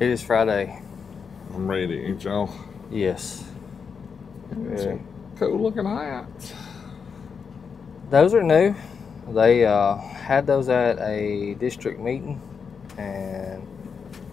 It is Friday. I'm ready to eat y'all. Yes. Yeah. Cool looking hats. Those are new. They uh, had those at a district meeting, and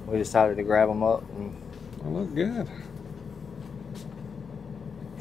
we decided to grab them up. And They look good.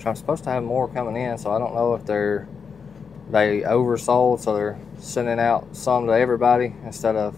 I'm supposed to have more coming in, so I don't know if they're they oversold, so they're sending out some to everybody instead of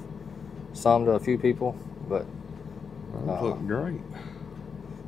some to a few people. But Uh, look great.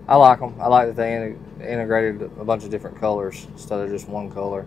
I like them. I like that they in- integrated a bunch of different colors instead of just one color.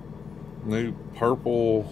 New purple.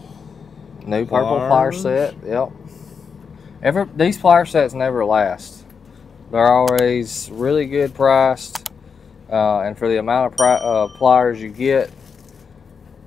New purple plier set. Yep. Ever these plier sets never last. They're always really good priced, uh, and for the amount of pri- uh, pliers you get,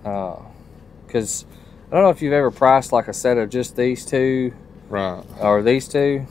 because I don't know if you've ever priced like a set of just these two Right. or these two,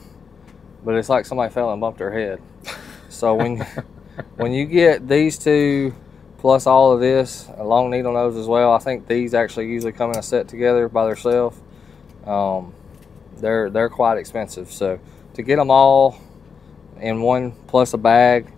but it's like somebody fell and bumped their head. So when when you get these two plus all of this, a long needle nose as well, I think these actually usually come in a set together by themselves. Um, they're they're quite expensive. So to get them all in one plus a bag,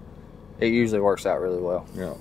it usually works out really well. Yeah.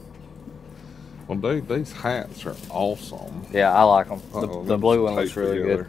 Well, dude, these hats are awesome. Yeah, I like them. The, Uh-oh, the me blue one looks really together. good.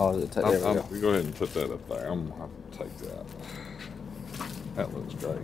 Oh, is it ta- I'm- there we I'm- go. go ahead and put that up there. I'm gonna have to take that. That looks great.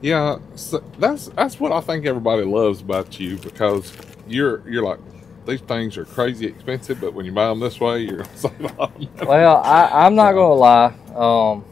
Yeah, so that's that's what I think everybody loves about you because you're you're like these things are crazy expensive, but when you buy them this way, you're gonna save a lot. Well, I, I'm not gonna lie. Um,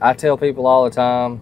I tell people all the time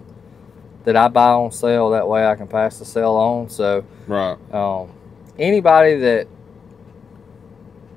that I buy on sale. That way, I can pass the sale on. So, Right. um, anybody that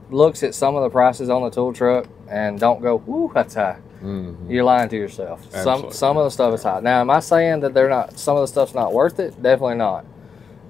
looks at some of the prices on the tool truck and don't go, "Whoo, that's high," hmm you're lying to yourself. Some some of the stuff is high. Now, am I saying that they're not? Some of the stuff's not worth it. Definitely not.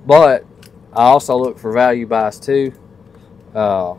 But I also look for value buys too. Uh,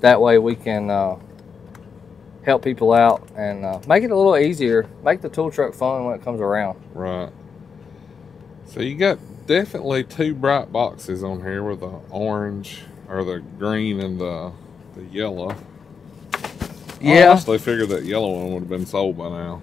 that way we can uh, help people out and uh, make it a little easier. Make the tool truck fun when it comes around. Right. So you got definitely two bright boxes on here with the orange or the green and the the yellow. I Yeah, honestly figured that yellow one would have been sold by now.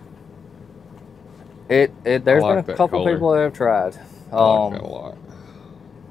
it, it there's like been a couple color. people that have tried. I Um, like that a lot.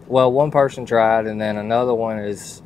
well, one person tried, and then another one is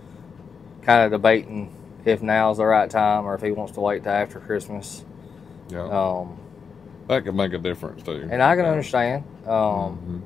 kind of debating if now's the right time or if he wants to wait till after Christmas. Yeah, Um, that could make a difference too. and I can Yeah. understand. Um, Mhm.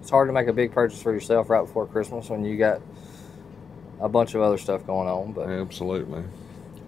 It's hard to make a big purchase for yourself right before Christmas when you got a bunch of other stuff going on. But Absolutely.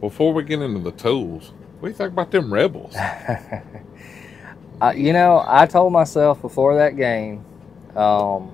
Before we get into the tools, what do you think about them rebels? I, you know, I told myself before that game um,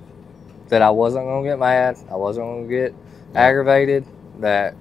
that I wasn't going to get mad. I wasn't going to get Yeah. aggravated. That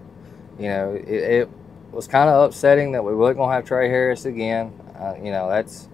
you know, it, it was kind of upsetting that we weren't going to have Tre Harris again. Uh, you know, that's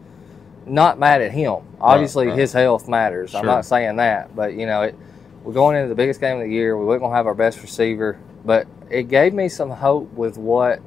not mad at him. Obviously, right. his health matters. I'm not saying that, but you know, it, we're going into the biggest game of the year. We weren't going to have our best receiver, but it gave me some hope with what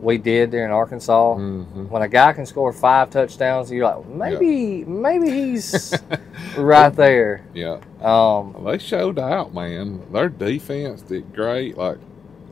we did there in Arkansas hmm when a guy can score five touchdowns, you're like, maybe, maybe he's right there. Yeah, Um, they showed out, man. Their defense did great. Like,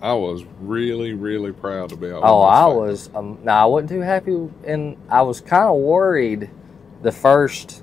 I was really, really proud to be able. oh, I was. Um, now I wasn't too happy, and I was kind of worried the first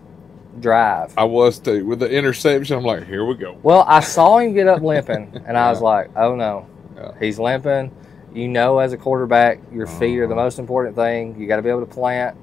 drive. I was too. With the interception, I'm like, here we go. Well, I saw him get up limping, and I was like, oh no, Yeah. he's limping. You know, as a quarterback, your feet are the Uh-huh. most important thing. You got to be able to plant.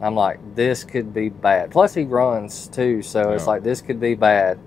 I'm like, this could be bad. Plus, he runs too, so it's like this could be bad.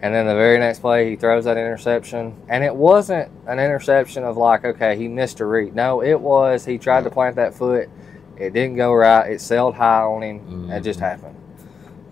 And then the very next play, he throws that interception, and it wasn't an interception of like, okay, he missed a read. No, it was he tried to plant that foot, it didn't go right. It sailed high on him. It just happened.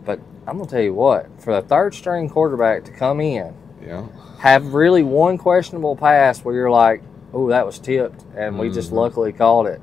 But I'm gonna tell you what, for the third string quarterback to come in Yeah. have really one questionable pass where you're like, oh, that was tipped, and we just Mhm. luckily caught it,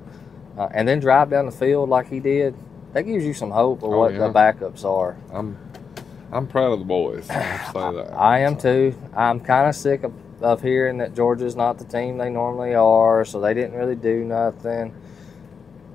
uh, and then drive down the field like he did, that gives you some hope of Oh, what yeah. the backups are. I'm, I'm proud of the boys. That. I am So, too. I'm kind of sick of, of hearing that Georgia's not the team they normally are, so they didn't really do nothing.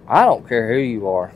I don't care who you are.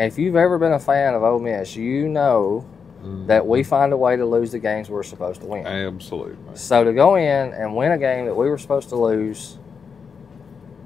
And if you've ever been a fan of Ole Miss, you know mhm. that we find a way to lose the games we're supposed to win. Absolutely. So to go in and win a game that we were supposed to lose,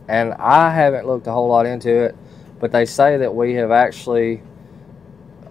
and I haven't looked a whole lot into it, but they say that we have actually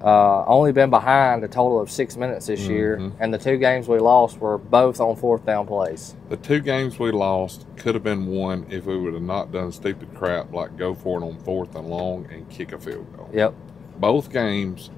uh, only been behind a total of six minutes this year, Mhm. and the two games we lost were both on fourth down plays. The two games we lost could have been won if we would have not done stupid crap like go for it on fourth and long and kick a field goal. Yep. Both games,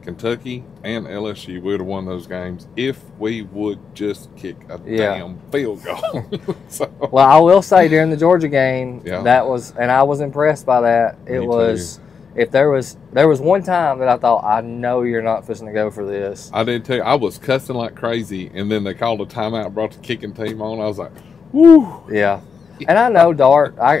Kentucky and LSU, would have won those games if we would just kick a Yeah. damn field goal. so, Well, I will say during the Georgia game, Yeah. that was, and I was impressed by that. It Me was, if there was, there was one time that I thought, I know you're not fixing to go for this. I did too. I was cussing like crazy, and then they called a timeout, brought the kicking team on. I was like, "Woo!" Yeah. And I know Dart, I,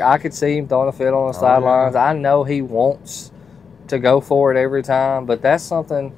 I could see him throwing a fit on the Oh, sidelines. I know he wants to go for it every time, but that's something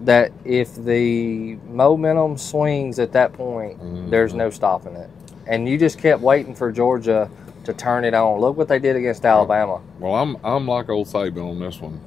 that if the momentum swings at that point, there's Mhm. no stopping it. And you just kept waiting for Georgia to turn it on. Look what they did against Alabama. Well, I'm I'm like old Saban on this one,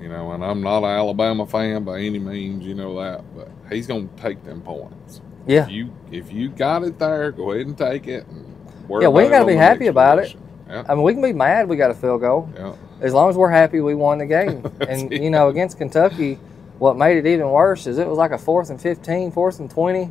you know, and I'm not an Alabama fan by any means, you know that, but he's gonna take them points. Yeah. If you if you got it there, go ahead and take it. And Yeah, we ain't gotta be happy about it. Yeah, I mean, we can be mad we got a field goal. yeah. As long as we're happy we won the game. And, it. you know, against Kentucky, what made it even worse is it was like a fourth and 15, fourth and 20.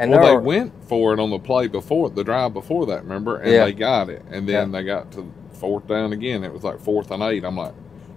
And well, they went for it on the play before the drive before that, remember? And Yeah. they got it, and then Yeah. they got to fourth down again. It was like fourth and eight. I'm like,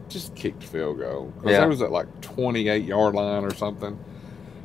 just kicked the field goal because Yeah. there was at like 28 yard line or something.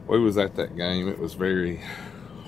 We was at that game. It was very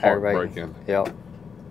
heartbreaking. Yep.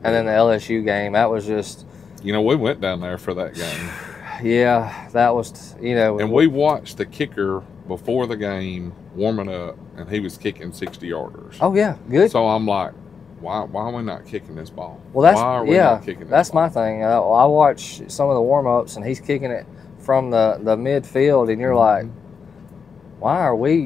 And then the LSU game, that was just, You know, we went down there for that game, yeah, that was, you know, and we watched the kicker before the game warming up, and he was kicking 60 yarders. oh yeah, good. So I'm like, why? Why are we not kicking this ball? Well, that's why are we yeah, not kicking this that's ball? my thing. I, I watch some of the warm ups, and he's kicking it from the the midfield, and you're like, Mm-hmm. why are we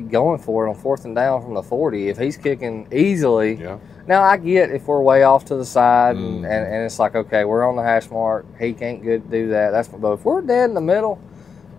going for it on fourth and down from the forty if he's kicking easily? Yeah. Now I get if we're way off to the side, and, Mhm. and, and it's like okay, we're on the hash mark. He can't good do that. That's but if we're dead in the middle,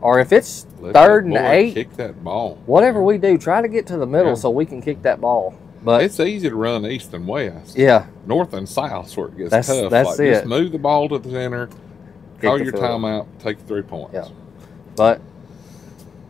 or if it's Let third and eight, Kick that ball. whatever we do, try to get to the middle Yeah. so we can kick that ball. But It's easy to run east and west. yeah, North and south where it gets That's- tough. that's like, Just move the ball to the center, kick call the your timeout, take three points. Yeah. But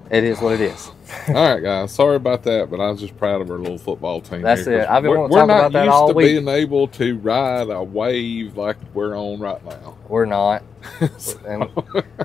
it is what it is. All right, guys. Sorry about that, but I was just proud of our little football team. That's here, it. I've been we're, wanting to we're not used to week. being able to ride a wave like we're on right now. We're not. And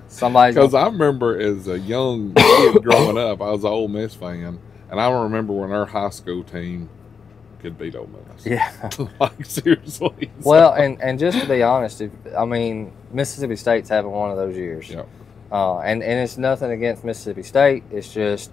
somebody's Because I remember as a young kid growing up, I was an Ole Miss fan, and I remember when our high school team could beat Ole Miss. yeah. like seriously. Well, and and just to be honest, if, I mean Mississippi State's having one of those years. Yep. Uh, and and it's nothing against Mississippi State. It's just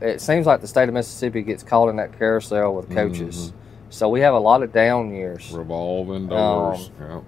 it seems like the state of Mississippi gets caught in that carousel with coaches. So we have a lot of down years. revolving Um, doors. yeah.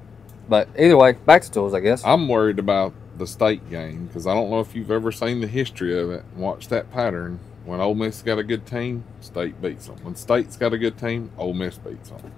But either way, back to tools, I guess. I'm worried about the state game because I don't know if you've ever seen the history of it Watch that pattern. When Ole Miss got a good team, State beats them. When State's got a good team, Ole Miss beats them.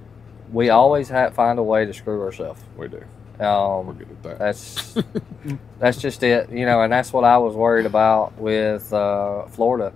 We always have find a way to screw ourselves. We do. We're Um, good at that. That's that's just it, you know, and that's what I was worried about with uh, Florida.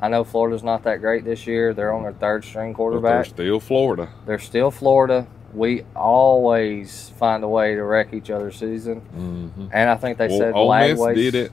I know Florida's not that great this year. They're on their third string But they're quarterback. still Florida. They're still Florida. We always find a way to wreck each other's season, Mm-hmm. and I think they well, said Ole Miss Lagways. did it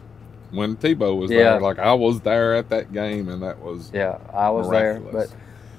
when Tebow was Yeah. there. Like I was there at that game, and that was Yeah, I was there, but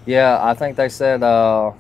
yeah, I think they said uh,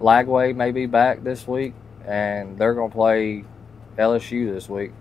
Lagway may be back this week, and they're going to play LSU this week.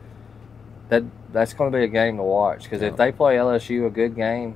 That that's going to be a game to watch because Yeah. if they play LSU a good game,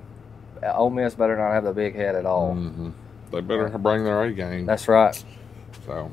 Ole Miss better not have the big head at all. Mhm. They better bring their A game. That's right. So,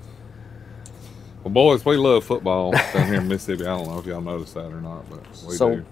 well, boys, we love football down here in Mississippi. I don't know if y'all noticed that or not, but we So- do.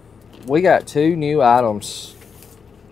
We got two new items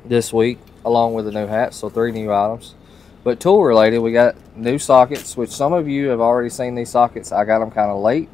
this week, along with a new hat. so three new items. But tool related, we got new sockets, which some of you have already seen these sockets. I got them kind of late,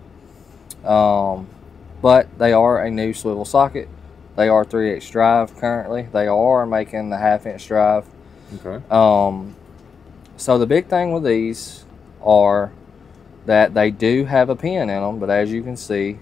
um, but they are a new swivel socket. They are 3 8 drive currently. They are making the half inch drive. Okay. Um, so the big thing with these are that they do have a pin in them, but as you can see,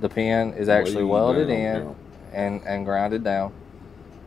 the pin is actually welded down, in yeah. and and grounded down.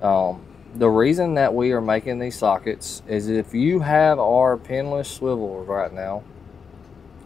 Um, the reason that we are making these sockets is if you have our pinless swivel right now,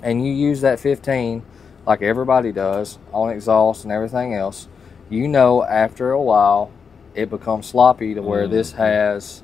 and you use that 15 like everybody does on exhaust and everything else, you know after a while it becomes sloppy to where this Mhm. has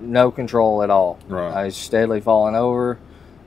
no control at all. Right. Uh, it's steadily falling over.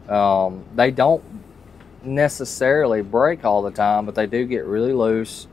Um, they don't necessarily break all the time, but they do get really loose.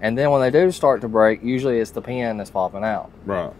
And then when they do start to break, usually it's the pin that's popping out. Right.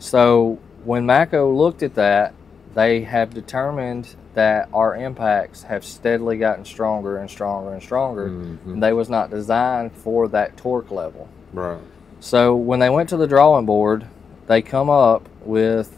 So when Matco looked at that, they have determined that our impacts have steadily gotten stronger and stronger and stronger. Mhm. And they was not designed for that torque level. Right. So when they went to the drawing board, they come up with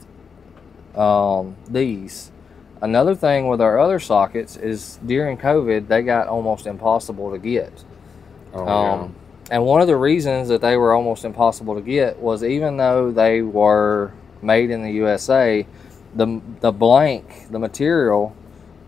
um, these. Another thing with our other sockets is during COVID, they got almost impossible to get. Oh, Um, and one of the reasons that they were almost impossible to get was even though they were made in the USA, the the blank, the material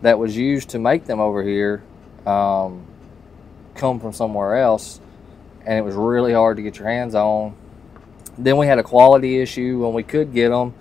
that was used to make them over here, um, come from somewhere else, and it was really hard to get your hands on. Then we had a quality issue when we could get them;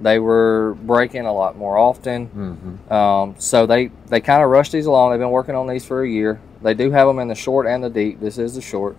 they were breaking a lot more often. yeah. hmm Um, so they, they kind of rushed these along. They've been working on these for a year. They do have them in the short and the deep. This is the short.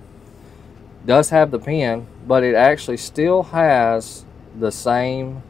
Does have the pin, but it actually still has the same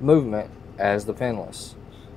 movement as the pinless.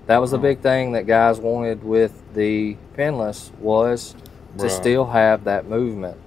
That was the big thing that guys wanted with the pinless was to Right. still have that movement.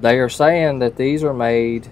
They are saying that these are made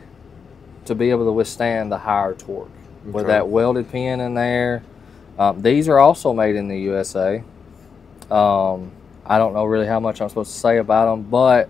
to be able to withstand the higher torque with that welded pin in there. Um, these are also made in the USA. Um, I don't know really how much I'm supposed to say about them, but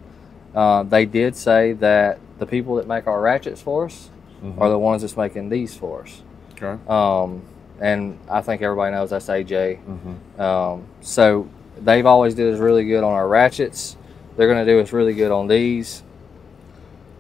uh, they did say that the people that make our ratchets for us Mhm. are the ones that's making these for us. Okay. Um, and I think everybody knows that's AJ. hmm Um, so they've always did us really good on our ratchets. They're going to do us really good on these.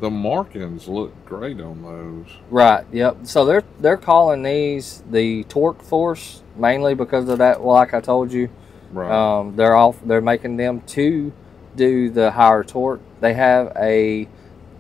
The markings look great on those. Right. Yep. So they're they're calling these the torque force mainly because of that. Well, like I told you, Right. um, they're all they're making them to do the higher torque. They have a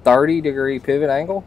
30 degree pivot angle,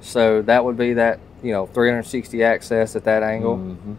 so that would be that you know 360 access at that angle. Mhm.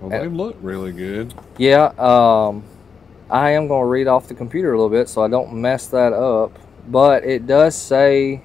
Well, they look really good. Yeah. Um, I am going to read off the computer a little bit so I don't mess that up. But it does say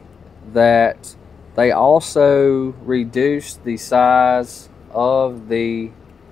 that they also reduced the size of the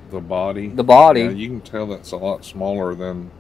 The body. the body. Yeah, you can tell that's a lot smaller than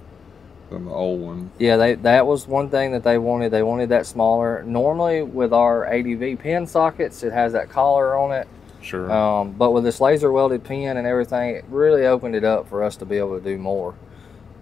than the old one. Yeah, they that was one thing that they wanted. They wanted that smaller. Normally, with our ADV pin sockets, it has that collar on it. Sure. Um, but with this laser welded pin and everything, it really opened it up for us to be able to do more.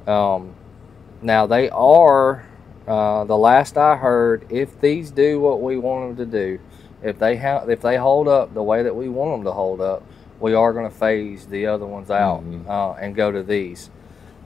Um, now they are uh, the last I heard. If these do what we want them to do, if they ha- if they hold up the way that we want them to hold up, we are going to phase the other ones out Mhm. uh, and go to these.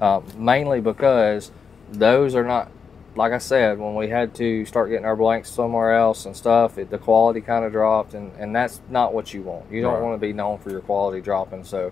Uh, mainly because those are not like I said, when we had to start getting our blanks somewhere else and stuff, it, the quality kind of dropped, and, and that's not what you want. You don't Right. want to be known for your quality dropping. So,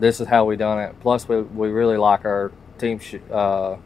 this is how we done it. Plus, we, we really like our team sh- uh,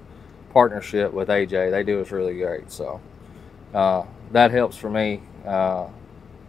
partnership with AJ. They do us really great. So, uh, that helps for me uh,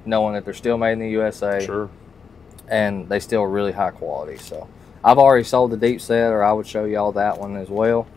knowing that they're still made in the USA sure. and they still really high quality. So, I've already sold the deep set, or I would show y'all that one as well.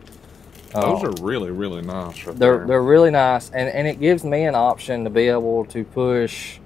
Those Uh, are really really nice. Right they're there. they're really nice, and, and it gives me an option to be able to push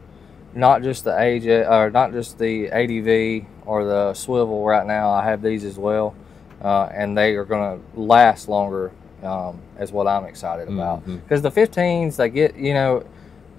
not just the AJ or not just the ADV or the swivel. Right now, I have these as well, uh, and they are going to last longer. Um, is what I'm excited about Mhm. because the 15s they get you know.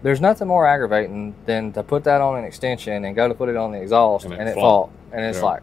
There's nothing more aggravating than to put that on an extension and go to put it on the exhaust And and, it flop. and it's Yeah. like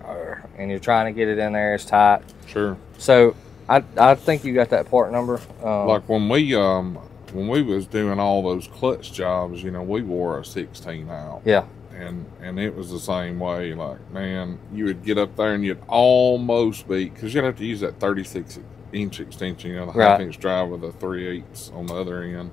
and you're trying to get it in there it's tight. Sure. So I I think you got that part number. Um, like when we um when we was doing all those clutch jobs, you know, we wore a 16 out. yeah, and and it was the same way. Like man, you would get up there and you'd almost be because you'd have to use that 36 inch extension, you know, the half Right. inch drive with the three eighths on the other end.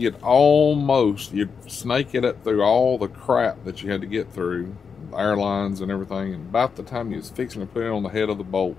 You'd almost you'd snake it up through all the crap that you had to get through, airlines and everything. And about the time you was fixing to put it on the head of the bolt,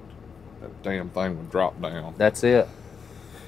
that damn thing would drop down. that's it.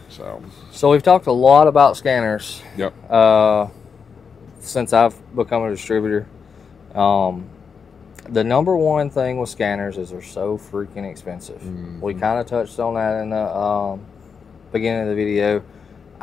So So we've talked a lot about scanners. Yep. Uh, since I've become a distributor, um, the number one thing with scanners is they're so freaking expensive. We Mhm. kind of touched on that in the um, beginning of the video.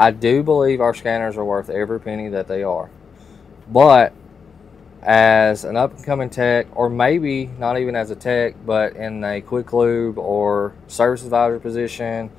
I do believe our scanners are worth every penny that they are. But as an up and coming tech, or maybe not even as a tech, but in a quick lube or service advisor position,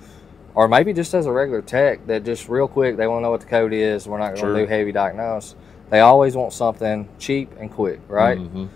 or maybe just as a regular tech that just real quick they want to know what the code is. We're not going to Sure. do heavy diagnose. They always want something cheap and quick, right? Mhm.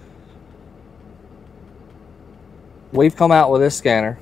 we've come out with this scanner.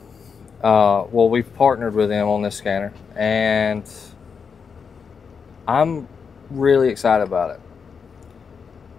Uh, well, we've partnered with them on this scanner, and I'm really excited about it.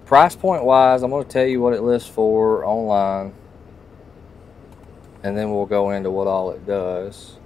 Price point wise, I'm going to tell you what it lists for online, and then we'll go into what all it does.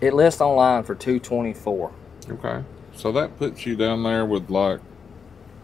It lists online for 224. Okay. So that puts you down there with like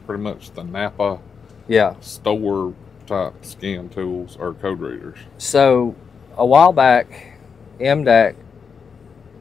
pretty much the Napa Yeah. store type scan tools or code readers. So a while back, MDAC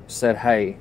said, "Hey,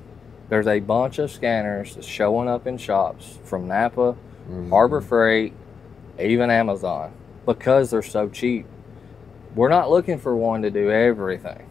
there's a bunch of scanners that's showing up in shops from Napa, Mhm. Harbor Freight, even Amazon because they're so cheap. We're not looking for one to do everything.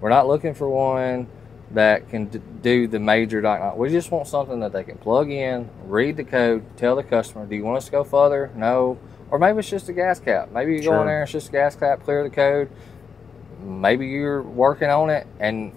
We're not looking for one that can d- do the major diagnostic. We just want something that they can plug in, read the code, tell the customer, do you want us to go further? No. Or maybe it's just a gas cap. Maybe you go Sure. in there and it's just a gas cap, clear the code. Maybe you're working on it and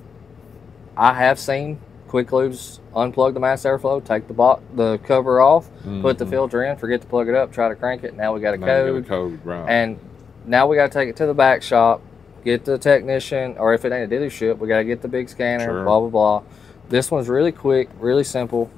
I have seen quick lubes unplug the mass airflow, take the bo- the cover off, put the Mhm. filter in, forget to plug it up, try to crank it. Now we got a Now code, got a code, right? and now we got to take it to the back shop, get the technician, or if it ain't a dealership, we got to get the big scanner. Sure. Blah blah blah. This one's really quick, really simple.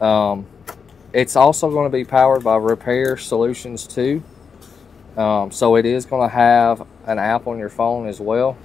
Um, it's also going to be powered by Repair Solutions too. Um, so it is going to have an app on your phone as well.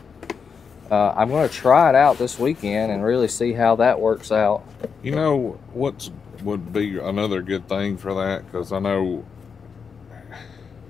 Uh, I'm going to try it out this weekend and really see how that works out. You know what's would be another good thing for that because I know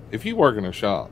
if you work in a shop,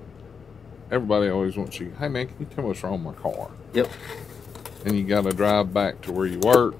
everybody always wants you. Hey man, can you tell me what's wrong with my car? Yep. And you got to drive back to where you work,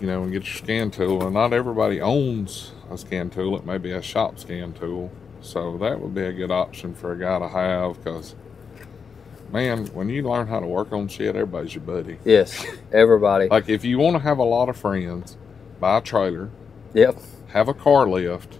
you know, and get your scan tool. And not everybody owns a scan tool. It may be a shop scan tool, so that would be a good option for a guy to have because. Man, when you learn how to work on shit, everybody's your buddy. Yes, everybody. Like if you want to have a lot of friends, buy a trailer, Yep, have a car lift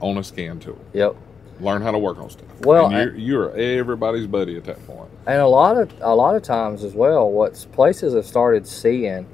on a scan tool. yep. Learn how to work on stuff. Well, and you're, you're everybody's buddy at that point. And a lot of a lot of times as well, what places have started seeing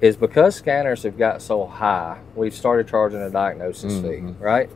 is because scanners have got so high, we've started charging a diagnosis Mhm. fee, right?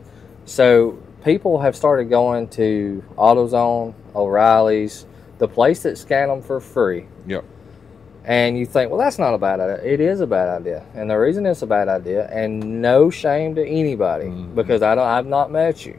So people have started going to AutoZone, O'Reilly's, the place that scan them for free. Yep. And you think, well, that's not a bad idea. It is a bad idea, and the reason it's a bad idea, and no shame to anybody Mhm. because I don't, I've not met you,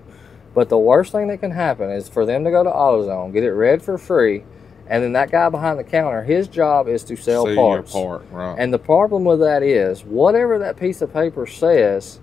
but the worst thing that can happen is for them to go to AutoZone, get it read for free, and then that guy behind the counter, his job is to sell See parts. Your part, right? And the problem with that is, whatever that piece of paper says,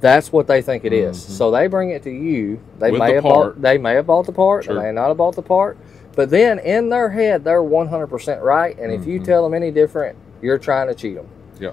that's what they think it is. Mhm. So they bring it to you. They With may the have part. bought. They may have bought the part. Sure. They may not have bought the part. But then in their head, they're one hundred percent right. And if you Mhm. tell them any different, you're trying to cheat them. Yeah.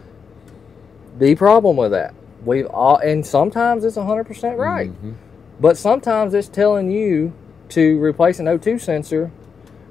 The problem with that, we've all, and sometimes it's hundred percent right. Mhm. But sometimes it's telling you to replace an O2 sensor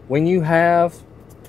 when you have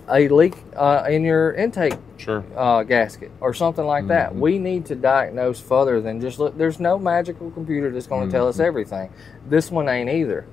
a leak uh, in your intake Sure. uh, gasket or something like that. Mhm. We need to diagnose further than just look. There's no magical computer that's going to tell us Mhm. everything. This one ain't either.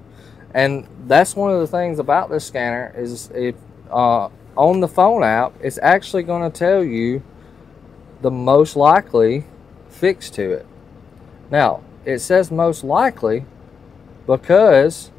And that's one of the things about this scanner is if uh, on the phone app, it's actually going to tell you the most likely fix to it. Now, it says most likely because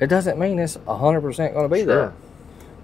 it doesn't mean it's 100% going to be Sure. there.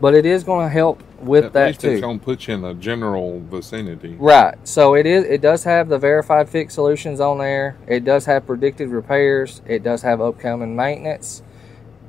But it is going to help with At that least too. it's gonna put you in the general vicinity. Right. So it is. It does have the verified fix solutions on there. It does have predicted repairs. It does have upcoming maintenance.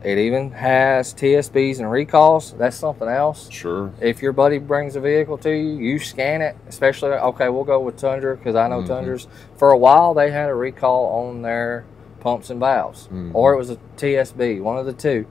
It even has TSBs and recalls. That's something else. Sure. If your buddy brings a vehicle to you, you scan it. Especially, okay, we'll go with Tundra because I know Mhm. Tundras. For a while, they had a recall on their pumps and valves, Mhm. or it was a TSB, one of the two.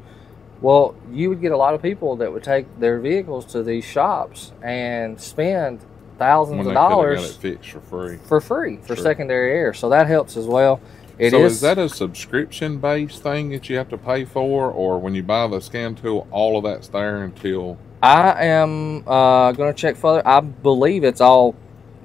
Well, you would get a lot of people that would take their vehicles to these shops and spend thousands When of they could have dollars it fixed for free. for free for Sure. secondary air. So that helps as well. It so is- is that a subscription based thing that you have to pay for, or when you buy the scan tool, all of that's there until? I am uh, going to check further. I believe it's all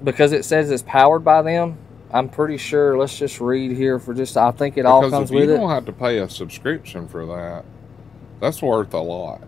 because it says it's powered by them. I'm pretty sure. Let's just read here for just. I think it all because comes if with it. You don't have to pay a subscription for that, that's worth a lot,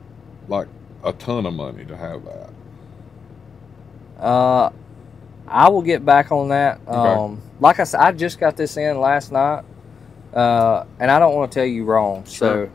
like a ton of money to have that. Uh, I will get back on that. Um, like I said, I just got this in last night, uh, and I don't want to tell you wrong. So, Sure.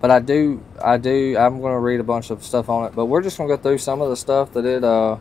but I do, I do. I'm going to read a bunch of stuff on it, but we're just going to go through some of the stuff that it uh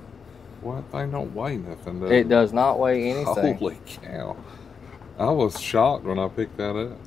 What they don't weigh nothing. Does it does not weigh anything. Holy cow! I was shocked when I picked that up.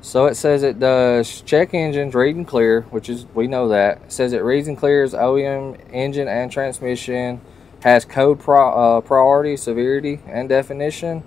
So it says it does check engines, read and clear, which is we know that. It says it reads and clears OEM engine and transmission, has code pro, uh, priority, severity, and definition.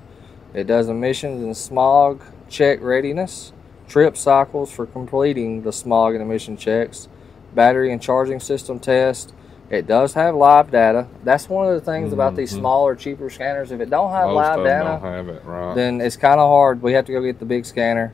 It does emissions and smog check readiness, trip cycles for completing the smog and emission checks, battery and charging system test. It does have live data. That's one of the things about these Mhm. smaller, cheaper scanners. If it don't have Most live data, have it right. then it's kind of hard. We have to go get the big scanner.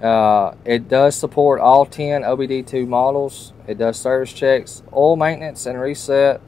Uh, it does support all 10 OBD2 models. It does service checks, oil maintenance and reset,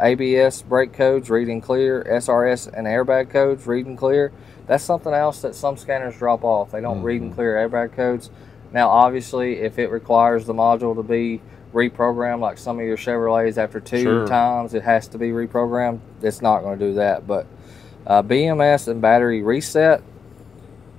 ABS brake codes, read and clear, SRS and airbag codes, read and clear. That's something else that some scanners drop off. They don't read and Mhm. clear airbag codes. Now, obviously, if it requires the module to be reprogrammed, like some of your Chevrolets, after two Sure. times it has to be reprogrammed, it's not going to do that. But uh, BMS and battery reset.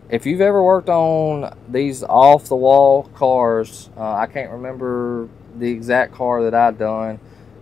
If you've ever worked on these off the wall cars, uh, I can't remember the exact car that I'd done,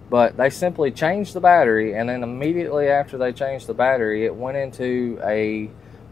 but they simply changed the battery, and then immediately after they changed the battery, it went into a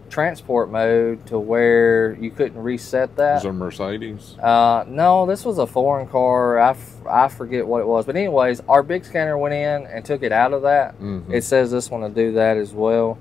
transport mode to where you couldn't reset that. Is it a Mercedes? Uh, no, this was a foreign car. I, f- I forget what it was. But, anyways, our big scanner went in and took it out of that. Mhm. It says this one will do that as well.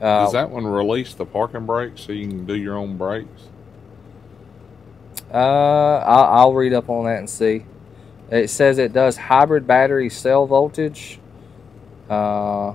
Uh, Does that one release the parking brakes so you can do your own brakes? uh, I'll, I'll read up on that and see. It says it does hybrid battery cell voltage, uh,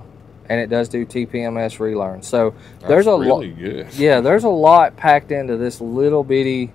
and it does do TPMS relearn. So, That's There's a really good. yeah, there's a lot packed into this little bitty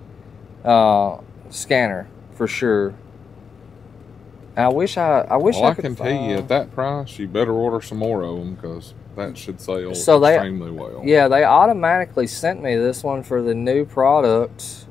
uh, scanner for sure. I wish I, I wish well, I I could can tell you at that price, you better order some more of them because that should sell So they- extremely well. Yeah, they automatically sent me this one for the new product.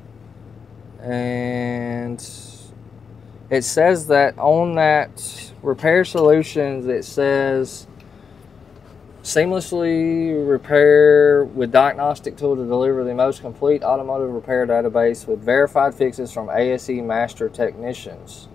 And it says that on that repair solutions, it says seamlessly repair with diagnostic tool to deliver the most complete automotive repair database with verified fixes from ASE master technicians.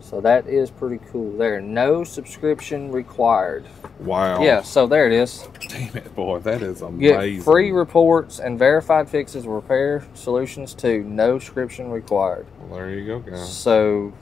So that is pretty cool. There, no subscription required. Wow. Yeah, so there it is. Damn it, boy, that is amazing. Get free reports and verified fixes repair solutions too. No subscription required. Well, there you go, guys. So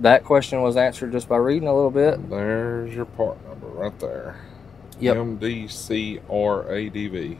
that question was answered just by reading a little bit. There's your part number right there. Yep. MDCRADV.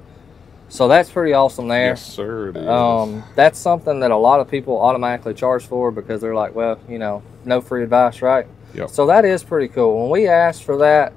So that's pretty awesome there. Yes, sir. It is. Um, that's something that a lot of people automatically charge for because they're like, well, you know, no free advice, right? Yep. So that is pretty cool. When we asked for that,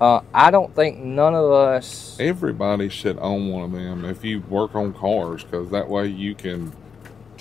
uh, I don't think none of us. Everybody should own one of them if you work on cars, because that way you can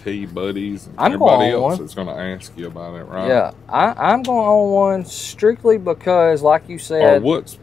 your buddies and I'm everybody else one. that's going to ask you about it, right? Yeah, I, I'm going own one strictly because, like you Or said, what's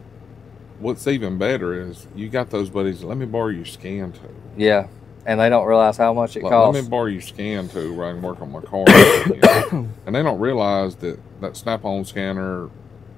what's even better is you got those buddies. Let me borrow your scan tool. yeah, and they don't realize how much it Like, costs. let me borrow your scan tool where I can work on my car. and they don't realize that that Snap-on scanner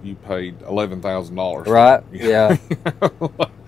you paid eleven thousand dollars. Right? Yeah.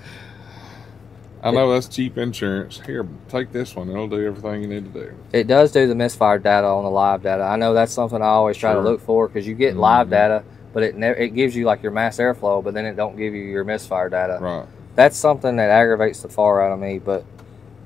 I know that's cheap insurance. Here, take this one. It'll do everything you need to do. It does do the misfire data on the live data. I know that's something I always try to look for because you get live Mhm. data, but it it gives you like your mass airflow, but then it don't give you your misfire data. Right. That's something that aggravates the far out of me. But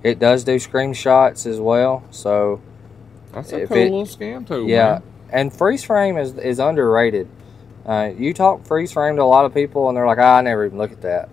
it does do screenshots as well. So That's a cool it- little scan tool. yeah, man. and freeze frame is is underrated. Uh, you talk freeze frame to a lot of people, and they're like, "Ah, "I never even look at that."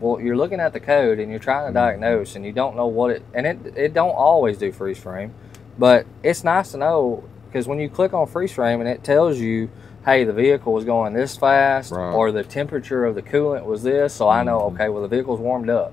Well, you're looking at the code and you're trying to diagnose, and you don't know what it and it it don't always do freeze frame, but it's nice to know because when you click on freeze frame and it tells you hey, the vehicle was going this fast, Right. or the temperature of the coolant was this, so I know, Mhm. okay, well, the vehicle's warmed up.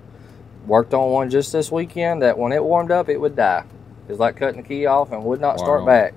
Worked on one just this weekend that when it warmed up, it would die. It's like cutting the key off and would not start back.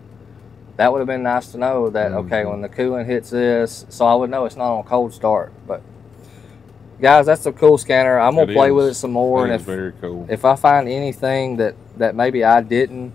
That would have been nice to know that, okay, Mhm. when the coolant hits this, so I would know it's not on cold start. But, guys, that's a cool scanner. I'm to It play is. with it some more. It and if, very cool. if I find anything that, that maybe I didn't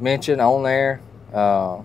mention on there, uh,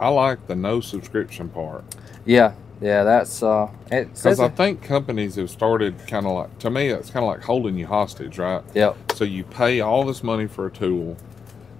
I like the no subscription part yeah, yeah, that's uh, because I think companies have started kind of like to me it's kind of like holding you hostage, right? yep, So you pay all this money for a tool,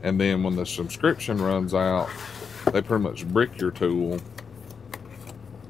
and then when the subscription runs out, they pretty much brick your tool.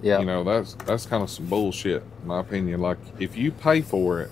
Yeah, You know that's that's kind of some bullshit, in my opinion. Like if you pay for it,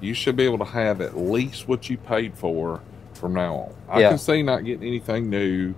you should be able to have at least what you paid for from now on. I Yeah. can see not getting anything new,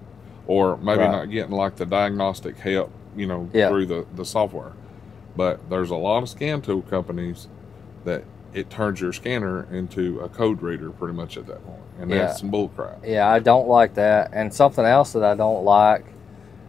or maybe Right. not getting like the diagnostic help, you know, Yeah. through the the software. But there's a lot of scan tool companies that it turns your scanner into a code reader pretty much at that point, and Yeah. that's some bullcrap. yeah. I don't like that. And something else that I don't like,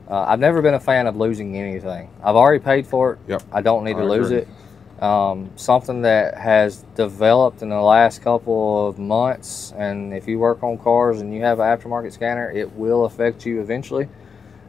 uh, I've never been a fan of losing anything. I've already paid for it. Yep. I don't need I to lose agree. it. Um, something that has developed in the last couple of months, and if you work on cars and you have an aftermarket scanner, it will affect you eventually.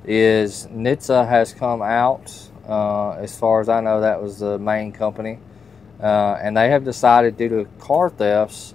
Is NHTSA has come out, uh, as far as I know, that was the main company, uh, and they have decided due to car thefts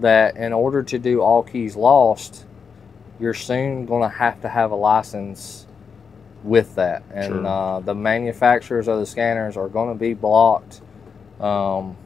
that in order to do all keys lost, you're soon going to have to have a license with that, and Sure. uh, the manufacturers of the scanners are going to be blocked um,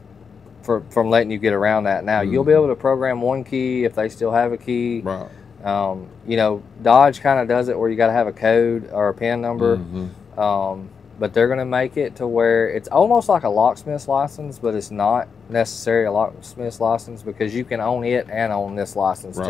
for, from letting you get around that. Now you'll be Mhm. able to program one key if they still have a key. Right. Um, you know, Dodge kind of does it where you got to have a code or a PIN number. Mhm. Um, but they're going to make it to where it's almost like a locksmith's license, but it's not necessarily a locksmith's license because you can own it and own this license Right.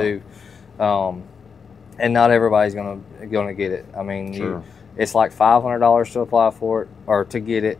too. Um, and not everybody's going to going to get it. I mean, you, it's like five hundred dollars to apply for it or to get it,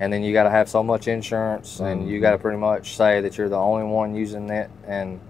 and then you got to have so much insurance, and you Mhm. got to pretty much say that you're the only one using it, and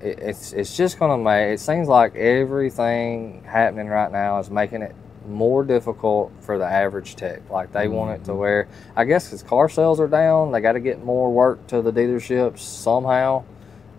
it, it's it's just gonna make it seems like everything happening right now is making it more difficult for the average tech. Like they want it to Mhm. where I guess because car sales are down, they got to get more work to the dealerships somehow.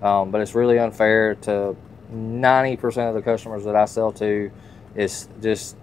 Um, but it's really unfair to ninety percent of the customers that I sell to is just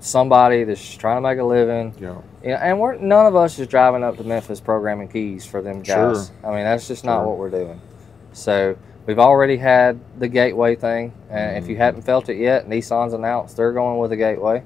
somebody that's trying to make a living. Yeah. You know, and we're none of us is driving up to Memphis programming keys for them guys. Sure. I mean, that's just not Sure. what we're doing. So we've already had the gateway thing, and if you Mhm. hadn't felt it yet, Nissan's announced they're going with a gateway.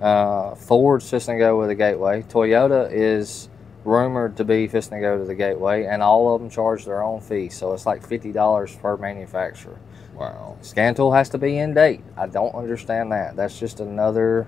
Uh, Ford's just gonna go with a gateway. Toyota is rumored to be just gonna go to the gateway, and all of them charge their own fee. So it's like fifty dollars per manufacturer. Wow. Scan tool has to be in date. I don't understand that. That's just another,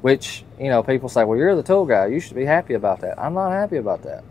which you know, people say, "Well, you're the tool guy. You should be happy about that." I'm not happy about that.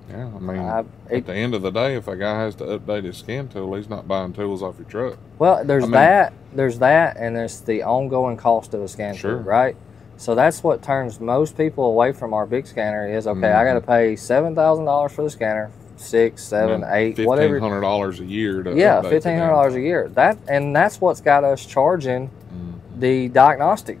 Yeah. I mean, I, at the end of the day, if a guy has to update his scan tool, he's not buying tools off your truck. well, there's I mean- that. There's that, and there's the ongoing cost of a scan Sure. tool, right? So that's what turns most people away from our big scanner. Is okay, I got to mm-hmm. pay seven thousand dollars for the scanner, six, seven, eight, Fifteen whatever. hundred dollars a year. To Yeah, fifteen hundred dollars a year. That and that's what's got us charging thing. the diagnostic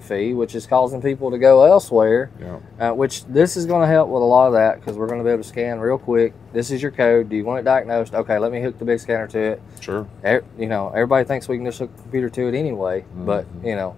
fee, which is causing people to go elsewhere. Yeah. uh, which this is going to help with a lot of that because we're going to be able to scan real quick. This is your code. Do you want it diagnosed? Okay, let me hook the big scanner to it. Sure. E- You know, everybody thinks we can just hook the computer to it anyway, but Mhm. you know,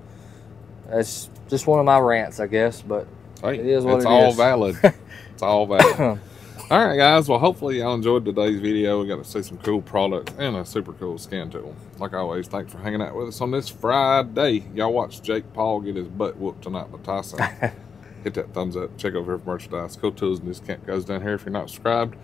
that's just one of my rants, I guess. But Hey, It is what it's it all is. valid. it's all valid. All right, guys. Well, hopefully y'all enjoyed today's video. We got to see some cool products and a super cool scan tool. Like always, thanks for hanging out with us on this Friday. Y'all watch Jake Paul get his butt whooped tonight by Tyson. Hit that thumbs up. Check over here for merchandise. Cool tools and discount goes down here. If you're not subscribed,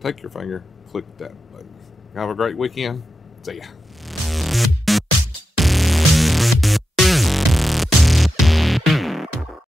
take your finger, click that button. Have a great weekend. See ya.